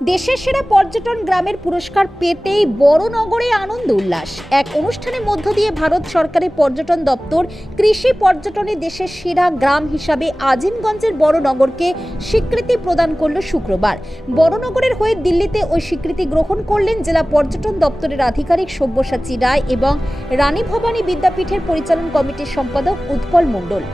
দেশের সেরা পর্যটন গ্রামের পুরস্কার পেতেই বড় নগরে আনন্দ উল্লাস। এক অনুষ্ঠানের মধ্য দিয়ে ভারত সরকারের পর্যটন দপ্তর কৃষি পর্যটনে দেশের সেরা গ্রাম হিসাবে আজিমগঞ্জের বড় নগরকে স্বীকৃতি প্রদান করল শুক্রবার। বড়নগরের হয়ে দিল্লিতে ওই স্বীকৃতি গ্রহণ করলেন জেলা পর্যটন দপ্তরের আধিকারিক সব্যসাচী রায় এবং রানী ভবানী বিদ্যাপীঠের পরিচালন কমিটির সম্পাদক উৎপল মণ্ডল।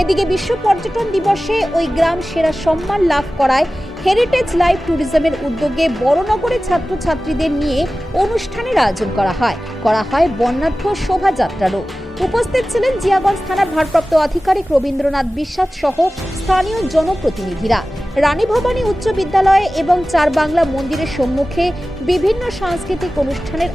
এদিকে বিশ্ব পর্যটন দিবসে ওই গ্রাম সেরা সম্মান লাভ করায় হেরিটেজ লাইফ ট্যুরিজমের উদ্যোগে বড়নগরের ছাত্রছাত্রীদের নিয়ে অনুষ্ঠানের আয়োজন করা হয়। করা হয় বর্ণাঢ্য শোভাযাত্রারও। উপস্থিত ছিলেন জিয়াগঞ্জ থানার ভারপ্রাপ্ত আধিকারিক রবীন্দ্রনাথ বিশ্বাস সহ স্থানীয় জনপ্রতিনিধিরা। রানী ভবানী উচ্চ বিদ্যালয়ে এবং চার বাংলা মন্দিরের সম্মুখে বিভিন্ন সাংস্কৃতিক অনুষ্ঠানের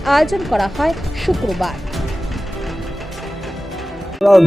আয়োজন করা হয় শুক্রবার।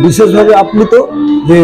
বিশেষভাবে আপ্লুত যে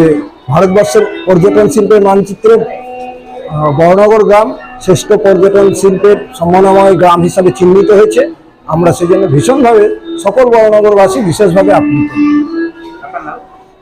ভারতবর্ষের পর্যটন শিল্পের মানচিত্রে বড়নগর গ্রাম শ্রেষ্ঠ পর্যটন শিল্পের সম্মানময় গ্রাম হিসাবে চিহ্নিত হয়েছে। আমরা সেজন্য ভীষণভাবে সকল বড়নগরবাসী বিশেষভাবে আপ্লুত।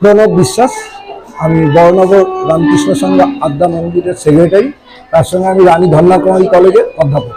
প্রণব বিশ্বাস, আমি বড়নগর রামকৃষ্ণ সংঘ আদ্যা মন্দিরের সেক্রেটারি তার সঙ্গে আমি রানী ধন্যাকুমারী কলেজের অধ্যাপক।